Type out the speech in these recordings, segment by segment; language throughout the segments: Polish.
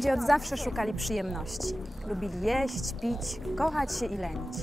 Ludzie od zawsze szukali przyjemności. Lubili jeść, pić, kochać się i lenić.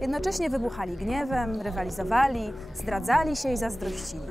Jednocześnie wybuchali gniewem, rywalizowali, zdradzali się i zazdrościli.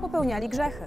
Popełniali grzechy.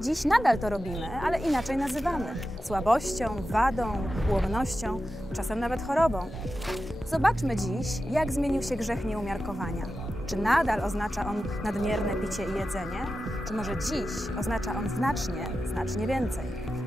Dziś nadal to robimy, ale inaczej nazywamy. Słabością, wadą, ułomnością, czasem nawet chorobą. Zobaczmy dziś, jak zmienił się grzech nieumiarkowania. Czy nadal oznacza on nadmierne picie i jedzenie, czy może dziś oznacza on znacznie, znacznie więcej?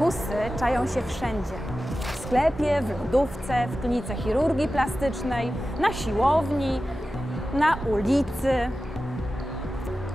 Pokusy czają się wszędzie. W sklepie, w lodówce, w klinice chirurgii plastycznej, na siłowni, na ulicy.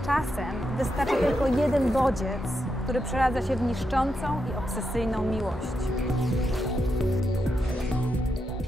Czasem wystarczy tylko jeden bodziec, który przeradza się w niszczącą i obsesyjną miłość.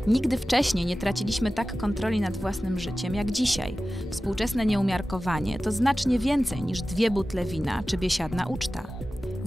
Nigdy wcześniej nie traciliśmy tak kontroli nad własnym życiem jak dzisiaj. Współczesne nieumiarkowanie to znacznie więcej niż dwie butle wina czy biesiadna uczta.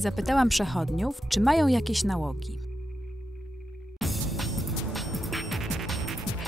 Zapytałam przechodniów, czy mają jakieś nałogi.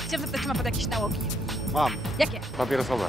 Chciałam zapytać, czy ma Pan jakieś nałogi? Mam. Jakie? Papierosowe.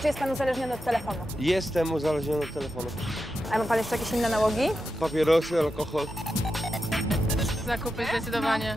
Czy jest Pan uzależniony od telefonu? Jestem uzależniony od telefonu. A ma Pan jeszcze jakieś inne nałogi? Papierosy, alkohol. Zakupy zdecydowanie.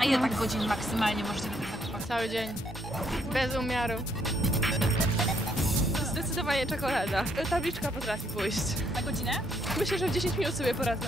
A ile tak godzin maksymalnie możecie na tych zakupach? Cały dzień. Bez umiaru. Zdecydowanie czekolada. Tabliczka potrafi pójść. Na godzinę? Myślę, że w 10 minut sobie poradzę.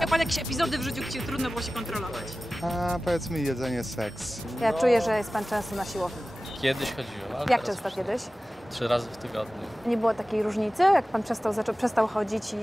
Miał Pan jakieś epizody w życiu, gdzie trudno było się kontrolować? A powiedzmy jedzenie seks. Ja czuję, że jest Pan często na siłowni. Kiedyś chodziłem, ale Jak teraz często kiedyś? trzy razy w tygodniu. Nie było takiej różnicy, jak Pan przestał, zaczął, przestał chodzić i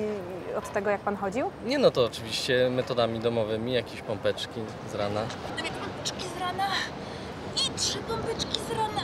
od tego, jak Pan chodził? Nie no to oczywiście metodami domowymi, jakieś pompeczki z rana. Dwie pompeczki z rana i trzy pompeczki z rana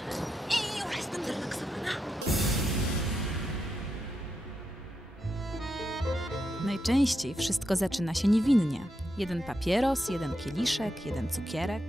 Najczęściej wszystko zaczyna się niewinnie. Jeden papieros, jeden kieliszek, jeden cukierek.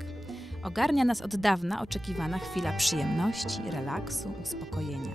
Ogarnia nas od dawna oczekiwana chwila przyjemności, relaksu, uspokojenia.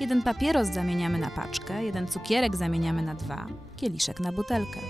Jeden papieros zamieniamy na paczkę, jeden cukierek zamieniamy na dwa, kieliszek na butelkę.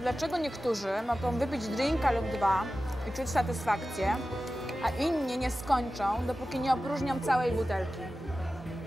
Dlaczego niektórzy mogą wypić drinka lub dwa i czuć satysfakcję, a inni nie skończą, dopóki nie opróżnią całej butelki?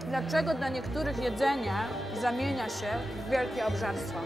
Dlaczego dla niektórych jedzenie zamienia się w wielkie obżarstwo?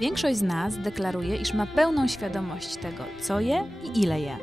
Większość z nas deklaruje, iż ma pełną świadomość tego, co je i ile je.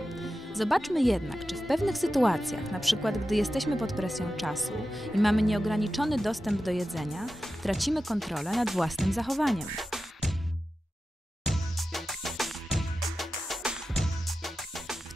Zobaczmy jednak, czy w pewnych sytuacjach, na przykład gdy jesteśmy pod presją czasu i mamy nieograniczony dostęp do jedzenia, tracimy kontrolę nad własnym zachowaniem.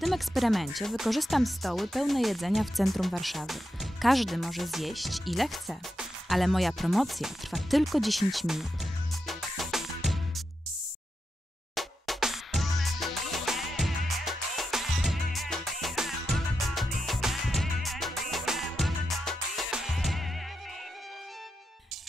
Tym eksperymencie wykorzystam stoły pełne jedzenia w centrum Warszawy. Każdy może zjeść ile chce, ale moja promocja trwa tylko 10 minut.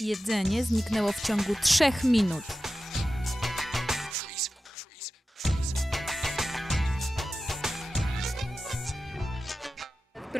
Jedzenie zniknęło w ciągu 3 minut.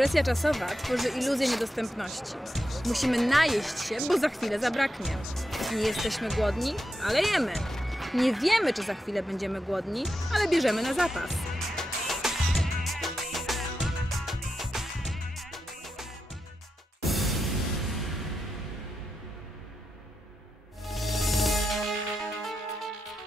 Presja czasowa tworzy iluzję niedostępności. Musimy najeść się, bo za chwilę zabraknie. Nie jesteśmy głodni, ale jemy. Nie wiemy, czy za chwilę będziemy głodni, ale bierzemy na zapas.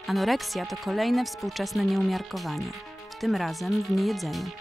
Anoreksja to kolejne współczesne nieumiarkowanie, tym razem w niejedzeniu.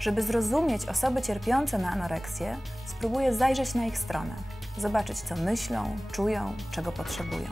Żeby zrozumieć osoby cierpiące na anoreksję, spróbuję zajrzeć na ich stronę, zobaczyć co myślą, czują, czego potrzebują.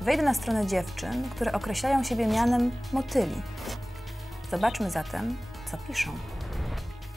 Wejdę na stronę dziewczyn, które określają siebie mianem motyli. Zobaczmy zatem, co piszą.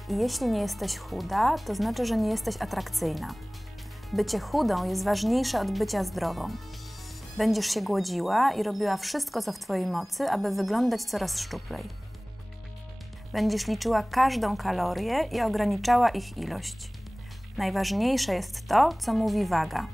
I jeśli nie jesteś chuda, to znaczy, że nie jesteś atrakcyjna. Bycie chudą jest ważniejsze od bycia zdrową. Będziesz się głodziła i robiła wszystko, co w Twojej mocy, aby wyglądać coraz szczuplej. Będziesz liczyła każdą kalorię i ograniczała ich ilość. Najważniejsze jest to, co mówi waga.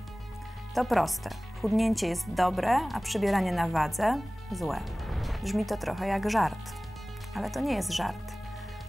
To proste. Chudnięcie jest dobre, a przybieranie na wadze złe. Brzmi to trochę jak żart, ale to nie jest żart.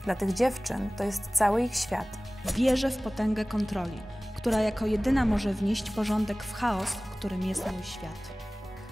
Dla tych dziewczyn to jest cały ich świat. Wierzę w potęgę kontroli, która jako jedyna może wnieść porządek w chaos, którym jest mój świat.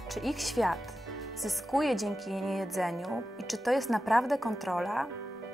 Czy ich świat zyskuje dzięki niejedzeniu i czy to jest naprawdę kontrola,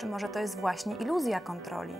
czy może to jest właśnie iluzja kontroli?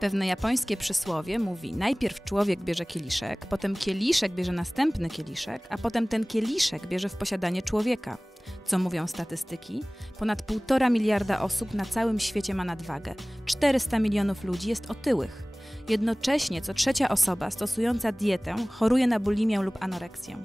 Pewne japońskie przysłowie mówi: najpierw człowiek bierze kieliszek, potem kieliszek bierze następny kieliszek, a potem ten kieliszek bierze w posiadanie człowieka. Co mówią statystyki? Ponad 1,5 miliarda osób na całym świecie ma nadwagę. 400 milionów ludzi jest otyłych. Jednocześnie co trzecia osoba stosująca dietę choruje na bulimię lub anoreksję.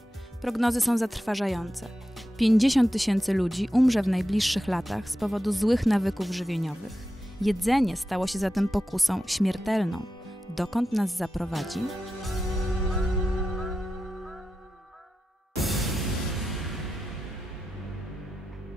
Prognozy są zatrważające. 50 tysięcy ludzi umrze w najbliższych latach z powodu złych nawyków żywieniowych. Jedzenie stało się zatem pokusą śmiertelną. Dokąd nas zaprowadzi?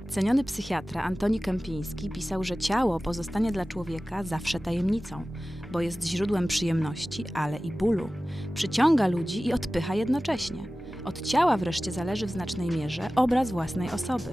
Ceniony psychiatra Antoni Kępiński pisał, że ciało pozostanie dla człowieka zawsze tajemnicą, bo jest źródłem przyjemności, ale i bólu. Przyciąga ludzi i odpycha jednocześnie. Od ciała wreszcie zależy w znacznej mierze obraz własnej osoby.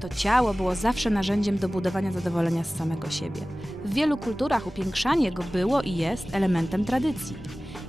To ciało było zawsze narzędziem do budowania zadowolenia z samego siebie. W wielu kulturach upiększanie go było i jest elementem tradycji.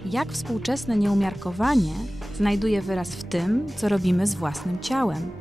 Jak współczesne nieumiarkowanie znajduje wyraz w tym, co robimy z własnym ciałem.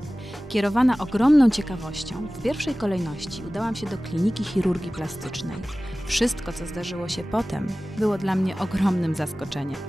Kierowana ogromną ciekawością, w pierwszej kolejności udałam się do kliniki chirurgii plastycznej. Wszystko, co zdarzyło się potem, było dla mnie ogromnym zaskoczeniem.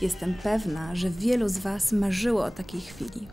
Jestem pewna, że wielu z Was marzyło o takiej chwili.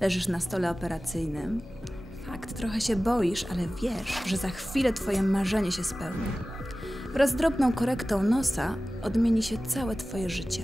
Leżysz na stole operacyjnym. Fakt, trochę się boisz, ale wiesz, że za chwilę Twoje marzenie się spełni. Wraz z drobną korektą nosa odmieni się całe Twoje życie.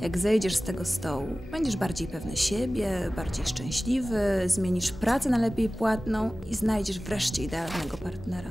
Jak zejdziesz z tego stołu, będziesz bardziej pewny siebie, bardziej szczęśliwy, zmienisz pracę na lepiej płatną i znajdziesz wreszcie idealnego partnera.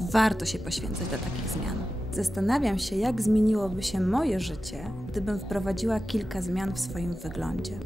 Warto się poświęcać dla takich zmian. Zastanawiam się, jak zmieniłoby się moje życie, gdybym wprowadziła kilka zmian w swoim wyglądzie.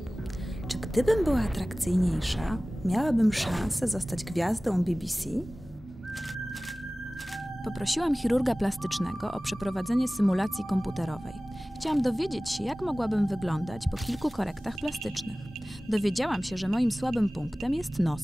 Czy gdybym była atrakcyjniejsza, miałabym szansę zostać gwiazdą BBC? Poprosiłam chirurga plastycznego o przeprowadzenie symulacji komputerowej. Chciałam dowiedzieć się, jak mogłabym wyglądać po kilku korektach plastycznych. Dowiedziałam się, że moim słabym punktem jest nos.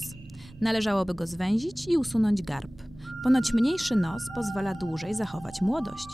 Należałoby go zwęzić i usunąć garb. Ponoć mniejszy nos pozwala dłużej zachować młodość.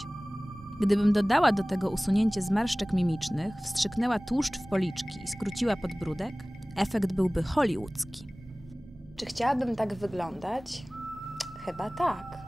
Gdybym dodała do tego usunięcie zmarszczek mimicznych, wstrzyknęła tłuszcz w policzki i skróciła podbródek, efekt byłby hollywoodzki. Czy chciałabym tak wyglądać? Chyba tak.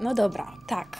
No dobra, tak.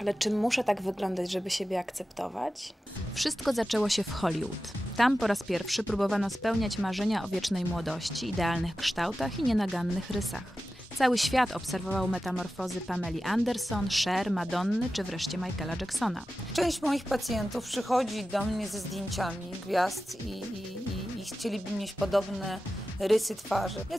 Ale czy muszę tak wyglądać, żeby siebie akceptować? Wszystko zaczęło się w Hollywood. Tam po raz pierwszy próbowano spełniać marzenia o wiecznej młodości, idealnych kształtach i nienagannych rysach. Cały świat obserwował metamorfozy Pameli Anderson, Cher, Madonny czy wreszcie Michaela Jacksona. Część moich pacjentów przychodzi do mnie ze zdjęciami gwiazd i, i, i, i chcieliby mieć podobne rysy twarzy. Ja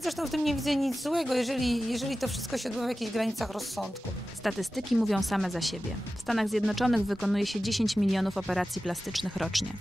zresztą w tym nie widzę nic złego, jeżeli, jeżeli to wszystko się odbywa w jakichś granicach rozsądku. Statystyki mówią same za siebie. W Stanach Zjednoczonych wykonuje się 10 milionów operacji plastycznych rocznie.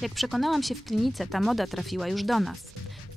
Jak przekonałam się w klinice, ta moda trafiła już do nas.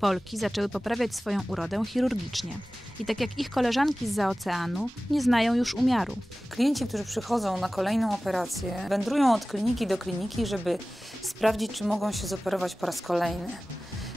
Polki zaczęły poprawiać swoją urodę chirurgicznie. I tak jak ich koleżanki z oceanu, nie znają już umiaru. Klienci, którzy przychodzą na kolejną operację, wędrują od kliniki do kliniki, żeby sprawdzić, czy mogą się zoperować po raz kolejny.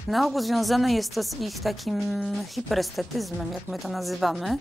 Na ogół związane jest to z ich takim hiperestetyzmem, jak my to nazywamy.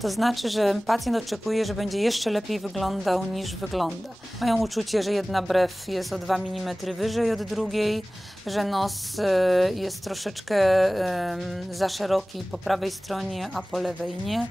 To znaczy, że pacjent oczekuje, że będzie jeszcze lepiej wyglądał niż wygląda. Mają uczucie, że jedna brew jest o 2 mm wyżej od drugiej, że nos y, jest troszeczkę y, za szeroki po prawej stronie, a po lewej nie.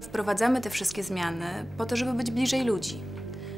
Wprowadzamy te wszystkie zmiany po to, żeby być bliżej ludzi,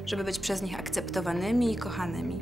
żeby być przez nich akceptowanymi i kochanymi.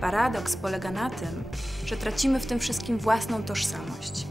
Paradoks polega na tym, że tracimy w tym wszystkim własną tożsamość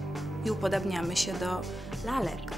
i upodabniamy się do lalek.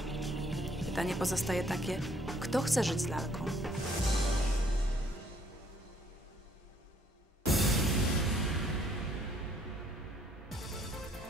Pytanie pozostaje takie, kto chce żyć z lalką?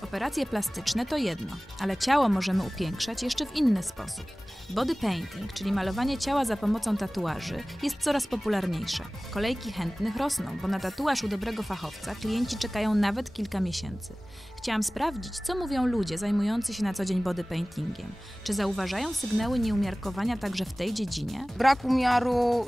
Operacje plastyczne to jedno, ale ciało możemy upiększać jeszcze w inny sposób. Body painting, czyli malowanie ciała za pomocą tatuaży, jest coraz popularniejsze. Kolejki chętnych rosną, bo na tatuaż u dobrego fachowca klienci czekają nawet kilka miesięcy. Chciałam sprawdzić, co mówią ludzie zajmujący się na co dzień body paintingiem. Czy zauważają sygnały nieumiarkowania także w tej dziedzinie? Brak umiaru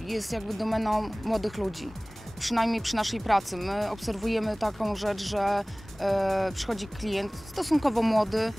y, jest jakby domeną młodych ludzi. Przynajmniej przy naszej pracy. My obserwujemy taką rzecz, że e, przychodzi klient stosunkowo młody,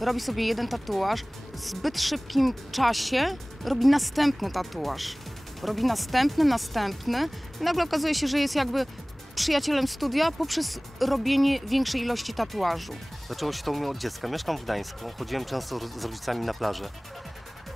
robi sobie jeden tatuaż, w zbyt szybkim czasie robi następny tatuaż. Robi następny, następny i nagle okazuje się, że jest jakby przyjacielem studia poprzez robienie większej ilości tatuażu. Zaczęło się to u mnie od dziecka. Mieszkam w Gdańsku, chodziłem często z rodzicami na plażę.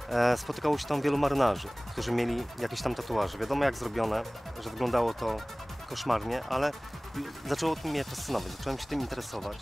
E, spotykało się tam wielu marynarzy, którzy mieli jakieś tam tatuaże. Wiadomo jak zrobione, że wyglądało to koszmarnie, ale zaczęło to mnie fascynować, zacząłem się tym interesować.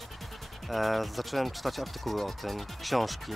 E, zacząłem czytać artykuły o tym, książki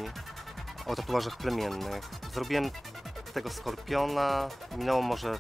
o tatuażach plemiennych. Zrobiłem tego skorpiona, minęło może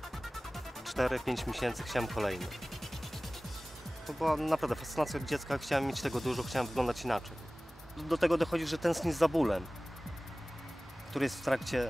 4-5 miesięcy, chciałem kolejny. To była naprawdę fascynacja od dziecka, chciałem mieć tego dużo, chciałem wyglądać inaczej. Do tego dochodzi, że tęsknię za bólem, który jest w trakcie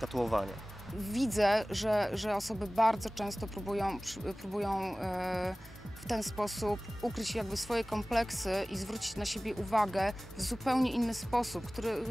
tatuowania. Widzę, że, że osoby bardzo często próbują, próbują e, w ten sposób ukryć jakby swoje kompleksy i zwrócić na siebie uwagę w zupełnie inny sposób, który e,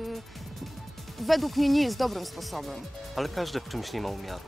według mnie nie jest dobrym sposobem. Ale każdy w czymś nie ma umiaru.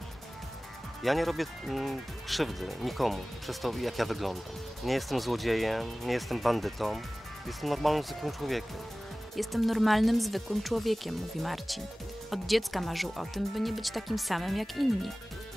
Ja nie robię mm, krzywdy nikomu przez to, jak ja wyglądam. Nie jestem złodziejem, nie jestem bandytą. Jestem normalnym, zwykłym człowiekiem. Jestem normalnym, zwykłym człowiekiem, mówi Marcin. Od dziecka marzył o tym, by nie być takim samym jak inni.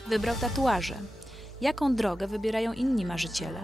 Wybrał tatuaże. Jaką drogę wybierają inni marzyciele?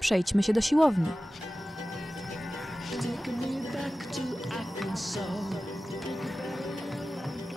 Przejdźmy się do siłowni.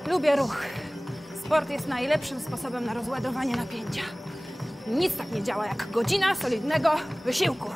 Lubię ruch. Sport jest najlepszym sposobem na rozładowanie napięcia. Nic tak nie działa jak godzina solidnego wysiłku.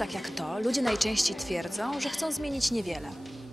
Miejscach jak to ludzie najczęściej twierdzą, że chcą zmienić niewiele.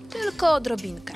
Tylko odrobinkę.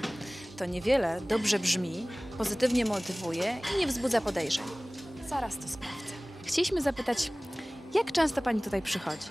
To niewiele dobrze brzmi, pozytywnie motywuje i nie wzbudza podejrzeń. Zaraz to sprawdzę. Chcieliśmy zapytać, jak często pani tutaj przychodzi?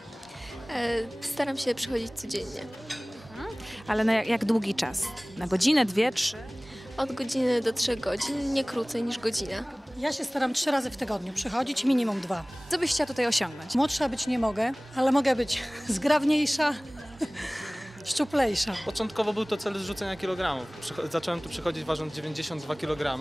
E, Staram się przychodzić codziennie. Ale na jak, jak długi czas? Na godzinę, dwie, trzy? Od godziny do trzech godzin, nie krócej niż godzina. Ja się staram trzy razy w tygodniu przychodzić, minimum dwa. Co byś chciała tutaj osiągnąć? Młodsza być nie mogę, ale mogę być zgrawniejsza, szczuplejsza. Początkowo był to cel zrzucenia kilogramów. Przycho- zacząłem tu przychodzić ważąc 92 kg,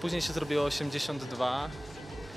później się zrobiło 82.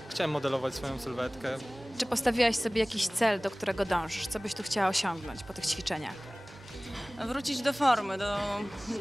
Chciałem modelować swoją sylwetkę. Czy postawiłaś sobie jakiś cel, do którego dążysz? Co byś tu chciała osiągnąć po tych ćwiczeniach? Wrócić do formy, do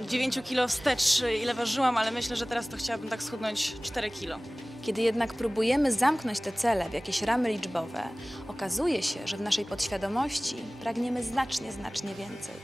9 kg wstecz, ile ważyłam, ale myślę, że teraz to chciałabym tak schudnąć 4 kg. Kiedy jednak próbujemy zamknąć te cele w jakieś ramy liczbowe, okazuje się, że w naszej podświadomości pragniemy znacznie, znacznie więcej.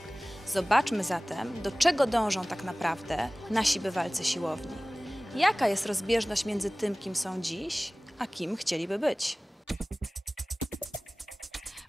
Zobaczmy zatem, do czego dążą tak naprawdę nasi bywalcy siłowni. Jaka jest rozbieżność między tym, kim są dziś, a kim chcieliby być?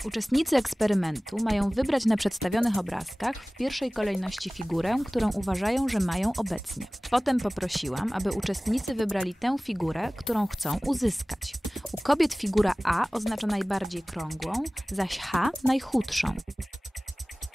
Uczestnicy eksperymentu mają wybrać na przedstawionych obrazkach w pierwszej kolejności figurę, którą uważają, że mają obecnie. Potem poprosiłam, aby uczestnicy wybrali tę figurę, którą chcą uzyskać. U kobiet figura A oznacza najbardziej krągłą, zaś H najchudszą.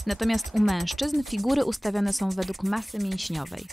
Natomiast u mężczyzn figury ustawione są według masy mięśniowej.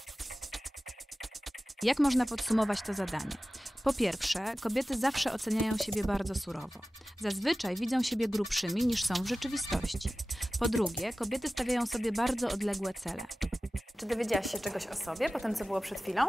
Jak można podsumować to zadanie? Po pierwsze, kobiety zawsze oceniają siebie bardzo surowo. Zazwyczaj widzą siebie grubszymi niż są w rzeczywistości. Po drugie, kobiety stawiają sobie bardzo odległe cele. Czy dowiedziałaś się czegoś o sobie po tym, co było przed chwilą?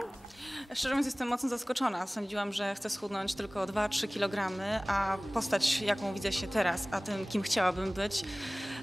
Szczerze mówiąc, jestem mocno zaskoczona. Sądziłam, że chcę schudnąć tylko 2-3 kg, a postać, jaką widzę się teraz, a tym, kim chciałabym być,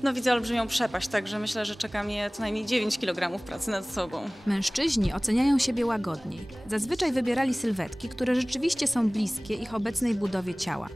no widzę olbrzymią przepaść, także myślę, że czeka mnie co najmniej 9 kg pracy nad sobą. Mężczyźni oceniają siebie łagodniej. Zazwyczaj wybierali sylwetki, które rzeczywiście są bliskie ich obecnej budowie ciała.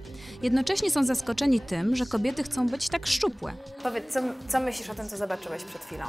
Jednocześnie są zaskoczeni tym, że kobiety chcą być tak szczupłe. Powiedz, co, co myślisz o tym, co zobaczyłeś przed chwilą?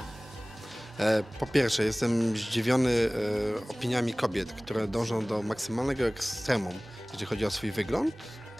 E, Po pierwsze, jestem zdziwiony e, opiniami kobiet, które dążą do maksymalnego ekstremum, jeśli chodzi o swój wygląd.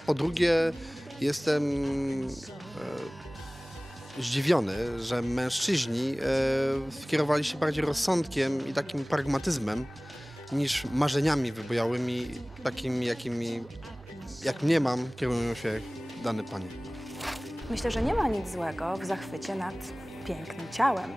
Po drugie, jestem e, zdziwiony, że mężczyźni skierowali się bardziej rozsądkiem i takim pragmatyzmem niż marzeniami wybojałymi, takimi, jakimi, jak mnie mam, kierują się dane panie. Myślę, że nie ma nic złego w zachwycie nad pięknym ciałem.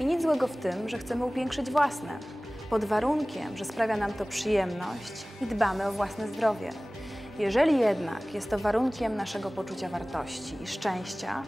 I nic złego w tym, że chcemy upiększyć własne. pod warunkiem, że sprawia nam to przyjemność i dbamy o własne zdrowie. Jeżeli jednak jest to warunkiem naszego poczucia wartości i szczęścia,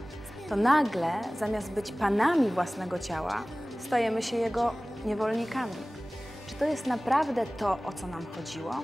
to nagle zamiast być panami własnego ciała, stajemy się jego niewolnikami. Czy to jest naprawdę to, o co nam chodziło?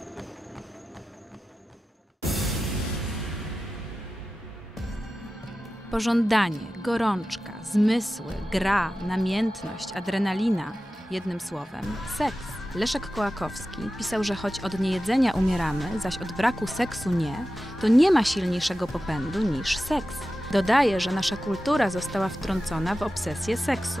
Pożądanie, gorączka, zmysły, gra, namiętność, adrenalina, jednym słowem seks. Leszek Kołakowski pisał, że choć od niejedzenia umieramy, zaś od braku seksu nie, to nie ma silniejszego popędu niż seks. Dodaje, że nasza kultura została wtrącona w obsesję seksu.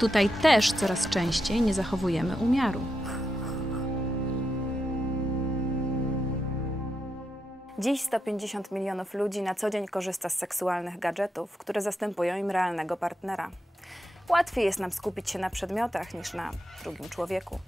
Tutaj też coraz częściej nie zachowujemy umiaru. Dziś 150 milionów ludzi na co dzień korzysta z seksualnych gadżetów, które zastępują im realnego partnera. Łatwiej jest nam skupić się na przedmiotach niż na drugim człowieku.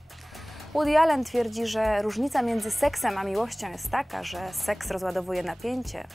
Woody Allen twierdzi, że różnica między seksem a miłością jest taka, że seks rozładowuje napięcie,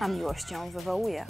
a miłość ją wywołuje.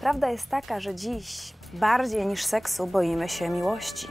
Prawda jest taka, że dziś bardziej niż seksu boimy się miłości.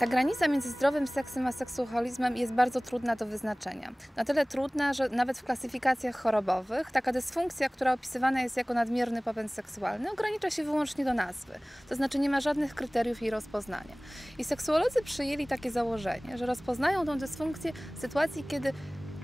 Ta granica między zdrowym seksem a seksualizmem jest bardzo trudna do wyznaczenia. Na tyle trudna, że nawet w klasyfikacjach chorobowych taka dysfunkcja, która opisywana jest jako nadmierny popęd seksualny, ogranicza się wyłącznie do nazwy. To znaczy nie ma żadnych kryteriów jej rozpoznania. I seksuolodzy przyjęli takie założenie, że rozpoznają tą dysfunkcję w sytuacji, kiedy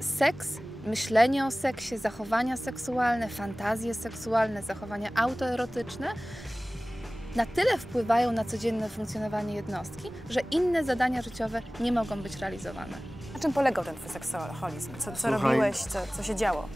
seks myślenie o seksie, zachowania seksualne, fantazje seksualne, zachowania autoerotyczne na tyle wpływają na codzienne funkcjonowanie jednostki, że inne zadania życiowe nie mogą być realizowane. Na czym polegał ten twój seksualizm? Co, co Słuchaj. robiłeś? Co, co się działo?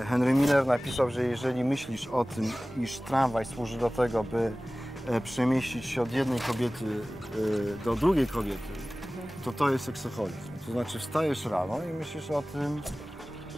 E, Henry Miller napisał, że jeżeli myślisz o tym, iż tramwaj służy do tego, by e, przemieścić się od jednej kobiety e, do drugiej kobiety, to to jest seksoholizm. To znaczy wstajesz rano i myślisz o tym,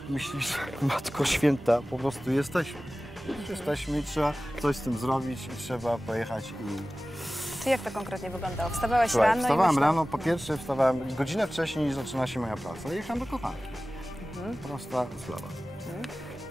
myślisz, Matko Święta, po prostu jesteśmy. Jesteśmy i trzeba coś z tym zrobić i trzeba pojechać i Czy jak to konkretnie wyglądało? Wstawałeś Słuchaj, rano wstawałem i myślał- rano, po pierwsze wstawałem godzinę wcześniej niż zaczyna się moja praca. Jechałem do kochanki. Mhm. Prosta sprawa.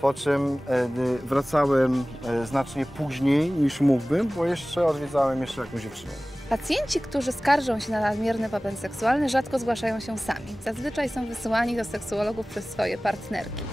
Po czym y, wracałem e, znacznie później niż mógłbym, bo jeszcze odwiedzałem jeszcze jakąś dziewczynę. Pacjenci, którzy skarżą się na nadmierny popęd seksualny, rzadko zgłaszają się sami. Zazwyczaj są wysyłani do seksuologów przez swoje partnerki,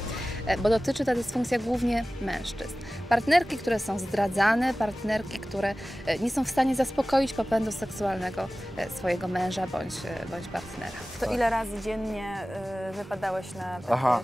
bo dotyczy ta dysfunkcja głównie mężczyzn. Partnerki, które są zdradzane, partnerki, które e, nie są w stanie zaspokoić popędu seksualnego e, swojego męża bądź, e, bądź partnera. To ile razy dziennie wypadałeś na takie Aha.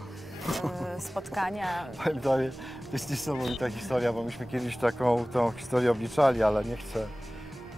spotkania? Powiem tobie, to jest niesamowita historia, bo myśmy kiedyś taką tą historię obliczali, ale nie chcę.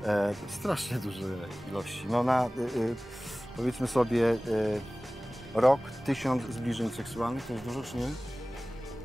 E, strasznie duże ilości. No na, y, y, powiedzmy sobie, y, rok, tysiąc zbliżeń seksualnych, to jest dużo czy nie?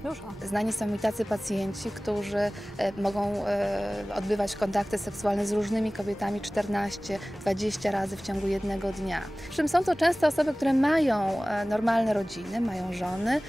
Dużo. Znani są mi tacy pacjenci, którzy e, mogą e, odbywać kontakty seksualne z różnymi kobietami 14-20 razy w ciągu jednego dnia. Przy czym są to często osoby, które mają e, normalne rodziny, mają żony,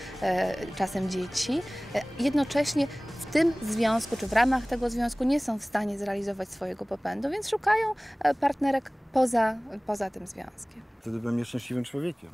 czasem dzieci. Jednocześnie w tym związku, czy w ramach tego związku nie są w stanie zrealizować swojego popędu, więc szukają partnerek poza, poza tym związkiem. Wtedy byłem nieszczęśliwym człowiekiem.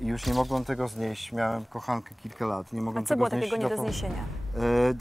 I już nie mogłem tego znieść. Miałem kochankę kilka lat. Nie A mogłem co tego było znieść. takiego nie do zniesienia?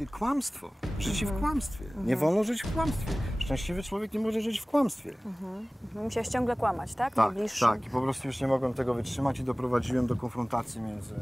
E, kłamstwo. Życie Mhm. w kłamstwie. Nie Mhm. wolno żyć w kłamstwie. Szczęśliwy człowiek nie może żyć w kłamstwie. Mhm. Mhm. Musiałeś ciągle kłamać, tak? Tak, Najbliższym. tak. I po prostu już nie mogłem tego wytrzymać i doprowadziłem do konfrontacji między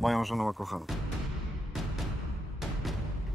moją żoną a kochanką.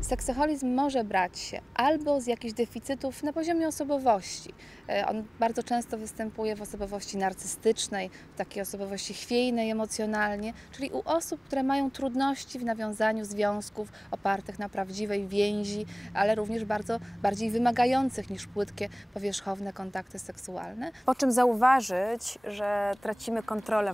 Seksoholizm może brać się albo z jakichś deficytów na poziomie osobowości. E, On bardzo często występuje w osobowości narcystycznej, w takiej osobowości chwiejnej emocjonalnie, czyli u osób, które mają trudności w nawiązaniu związków opartych na prawdziwej więzi, ale również bardzo bardziej wymagających niż płytkie, powierzchowne kontakty seksualne. Po czym zauważyć, że tracimy kontrolę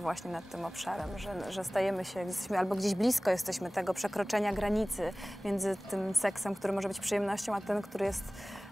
właśnie nad tym obszarem, że, że stajemy się, jesteśmy albo gdzieś blisko jesteśmy tego przekroczenia granicy między tym seksem, który może być przyjemnością, a tym, który jest,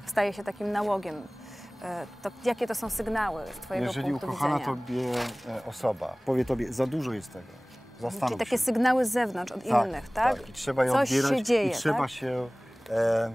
staje się takim nałogiem. E, To jakie to są sygnały z Twojego Jeżeli punktu ukochana widzenia? tobie e, osoba powie tobie, za dużo jest tego, zastanów Czyli takie się. sygnały z zewnątrz, od Tak, innych, tak? tak. I trzeba je Coś odbierać się dzieje, i trzeba tak? się, e,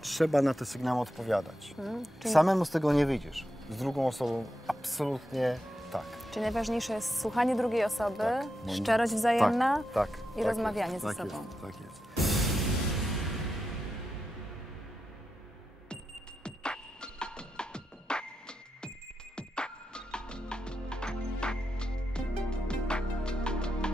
trzeba na te sygnały odpowiadać. Mhm. Czyli- Samemu z tego nie wyjdziesz. Z drugą osobą absolutnie Tak. Czyli najważniejsze jest słuchanie drugiej osoby, moim- szczerość wzajemna Tak, tak, i tak rozmawianie jest, ze tak sobą. Jest, tak jest.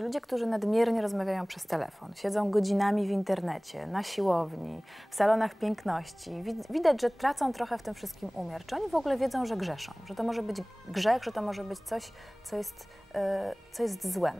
Czy ludzie, którzy nadmiernie rozmawiają przez telefon, siedzą godzinami w internecie, na siłowni, w salonach piękności, wid- widać, że tracą trochę w tym wszystkim umiar. Czy oni w ogóle wiedzą, że grzeszą? Że to może być grzech, że to może być coś, co jest, e, co jest złem?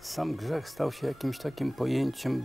Sam grzech stał się jakimś takim pojęciem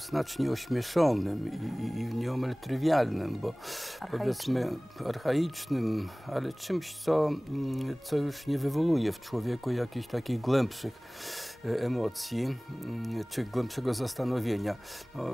znacznie ośmieszonym i, i, nieomal trywialnym, bo powiedzmy archaicznym, ale czymś, co, mm, co już nie wywołuje w człowieku jakichś takich głębszych e, emocji mm, czy głębszego zastanowienia. No,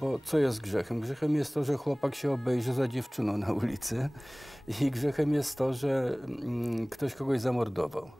bo co jest grzechem? Grzechem jest to, że chłopak się obejrzy za dziewczyną na ulicy i grzechem jest to, że mm, ktoś kogoś zamordował.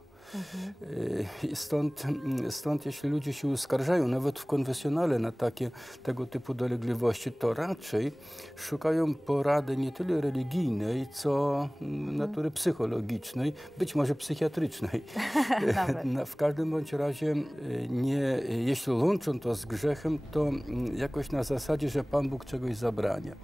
Y, I stąd, mm, stąd jeśli ludzie się uskarżają, nawet w konfesjonale, na takie tego typu dolegliwości, to raczej szukają porady nie tyle religijnej, co mm, natury psychologicznej, być może psychiatrycznej. Na- w każdym bądź razie y, nie, jeśli łączą to z grzechem, to mm, jakoś na zasadzie, że Pan Bóg czegoś zabrania.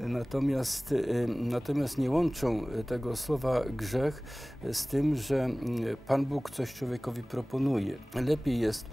Natomiast, y, natomiast nie łączą y, tego słowa grzech y, z tym, że y, Pan Bóg coś człowiekowi proponuje. Lepiej jest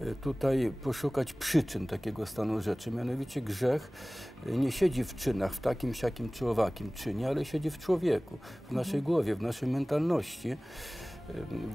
y, tutaj poszukać przyczyn takiego stanu rzeczy. Mianowicie grzech y, nie siedzi w czynach, w takim, siakim czy owakim czynie, ale siedzi w człowieku, w naszej głowie, w naszej mentalności.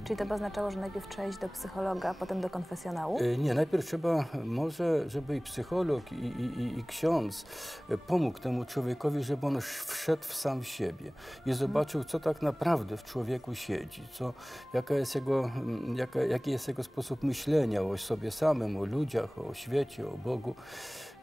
Czyli to by oznaczało, że najpierw trzeba iść do psychologa, a potem do konfesjonału? Y, Nie, najpierw trzeba może, żeby i psycholog, i, i, i, ksiądz y, pomógł temu człowiekowi, żeby on sz- wszedł w sam siebie i zobaczył, co tak naprawdę w człowieku siedzi, co, jaka jest jego, mm, jaka, jaki jest jego sposób myślenia o sobie samym, o ludziach, o świecie, o Bogu.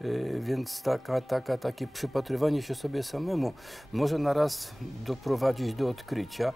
Y, Więc taka, taka, takie przypatrywanie się sobie samemu może na raz doprowadzić do odkrycia,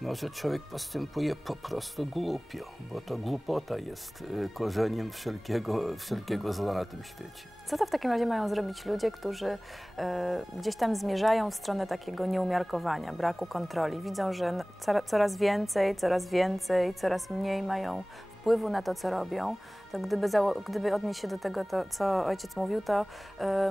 no, że człowiek postępuje po prostu głupio, bo to głupota jest y, korzeniem wszelkiego, wszelkiego zła na tym świecie. Co to w takim razie mają zrobić ludzie, którzy e, gdzieś tam zmierzają w stronę takiego nieumiarkowania, braku kontroli? Widzą, że coraz więcej, coraz więcej, coraz mniej mają wpływu na to, co robią. To gdyby, gdyby odnieść się do tego, to, co ojciec mówił, to e,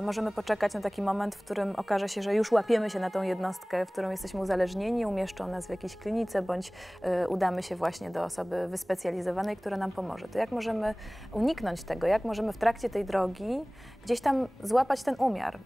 możemy poczekać na taki moment, w którym okaże się, że już łapiemy się na tą jednostkę, w którą jesteśmy uzależnieni, umieszczą nas w jakiejś klinice, bądź e, udamy się właśnie do osoby wyspecjalizowanej, która nam pomoże. To jak możemy uniknąć tego? Jak możemy w trakcie tej drogi gdzieś tam złapać ten umiar,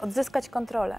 odzyskać kontrolę?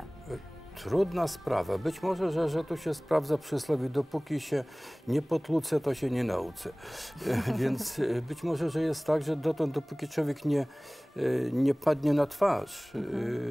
Trudna sprawa. Być może, że, że tu się sprawdza przysłowie, dopóki się nie potłuce, to się nie nauczę. Więc e, być może, że jest tak, że dotąd, dopóki człowiek nie, e, nie padnie na twarz,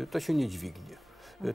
e, to się nie dźwignie.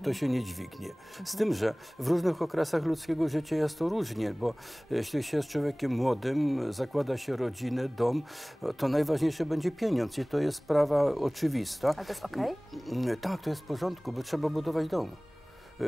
To się nie dźwignie. Z tym, że w różnych okresach ludzkiego życia jest to różnie, bo jeśli się jest człowiekiem młodym, zakłada się rodzinę, dom, to najważniejsze będzie pieniądz i to jest sprawa oczywista. Ale to jest okej? Mm, Tak, to jest w porządku, bo trzeba budować dom.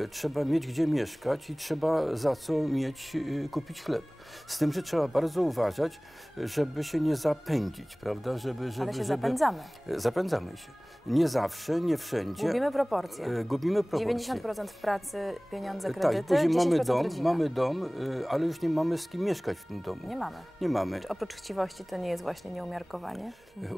Trzeba mieć gdzie mieszkać i trzeba za co mieć, y, kupić chleb. Z tym, że trzeba bardzo uważać, żeby się nie zapędzić, prawda? Żeby, żeby, Ale się żeby... zapędzamy. E, Zapędzamy się. Nie zawsze, nie wszędzie. Gubimy proporcje. E, Gubimy proporcje. 90% w pracy, pieniądze, Tak, kredyty, później 10% mamy dom, rodzina. mamy dom, ale już nie mamy z kim mieszkać w tym domu. Nie mamy. Nie mamy. Czy oprócz chciwości to nie jest właśnie nieumiarkowanie? E,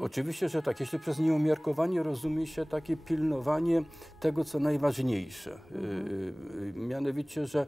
Oczywiście, że tak. Jeśli przez nieumiarkowanie rozumie się takie pilnowanie tego, co najważniejsze. Y, Mianowicie, że,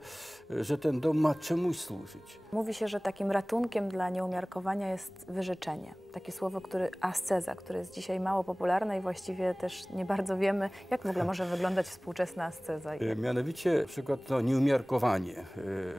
że ten dom ma czemuś służyć. Mówi się, że takim ratunkiem dla nieumiarkowania jest wyrzeczenie. Takie słowo, które asceza, które jest dzisiaj mało popularne i właściwie też nie bardzo wiemy, jak w ogóle może wyglądać współczesna asceza. E, Mianowicie przykład to nieumiarkowanie e,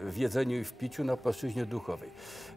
w jedzeniu i w piciu na płaszczyźnie duchowej.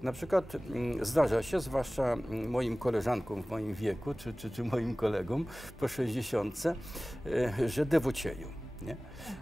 Na przykład mm, zdarza się, zwłaszcza mm, moim koleżankom w moim wieku, czy, czy, czy moim kolegom po 60, e, że dewocieją. Nie?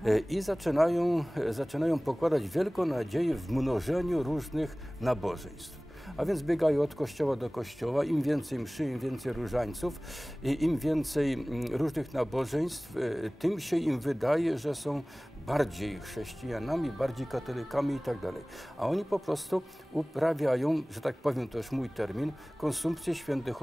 E, I zaczynają, e, zaczynają pokładać wielką nadzieję w mnożeniu różnych nabożeństw. A więc biegają od kościoła do kościoła, im więcej mszy, im więcej różańców, im więcej mm, różnych nabożeństw, y, tym się im wydaje, że są bardziej chrześcijanami, bardziej katolikami i tak dalej. A oni po prostu uprawiają, że tak powiem, to już mój termin, konsumpcję świętych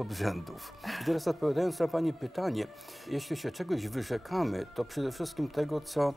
obrzędów. I teraz odpowiadając na Pani pytanie, jeśli się czegoś wyrzekamy, to przede wszystkim tego, co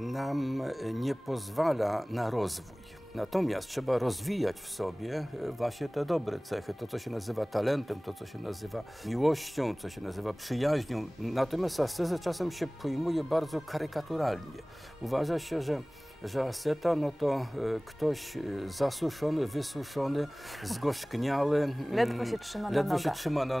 nam nie pozwala na rozwój. Natomiast trzeba rozwijać w sobie e, właśnie te dobre cechy, to co się nazywa talentem, to co się nazywa miłością, co się nazywa przyjaźnią. Natomiast ascezę czasem się pojmuje bardzo karykaturalnie. Uważa się, że że asceta no to e, ktoś e, zasuszony, wysuszony, zgorzkniały. mm, Ledwo się trzyma na ledwo się nogach. trzyma na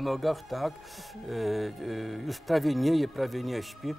nogach, tak. E, e, już prawie nie je, prawie nie śpi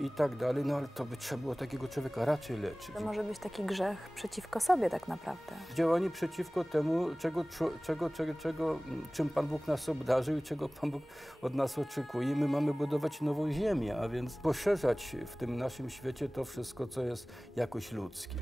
i tak dalej. No ale to by trzeba było takiego człowieka raczej leczyć. To może być taki grzech przeciwko sobie tak naprawdę. Działanie przeciwko temu, czego, czego, czego, czego, mm, czym Pan Bóg nas obdarzył i czego Pan Bóg od nas oczekuje. My mamy budować nową ziemię, a więc poszerzać w tym naszym świecie to wszystko, co jest jakoś Ludzki.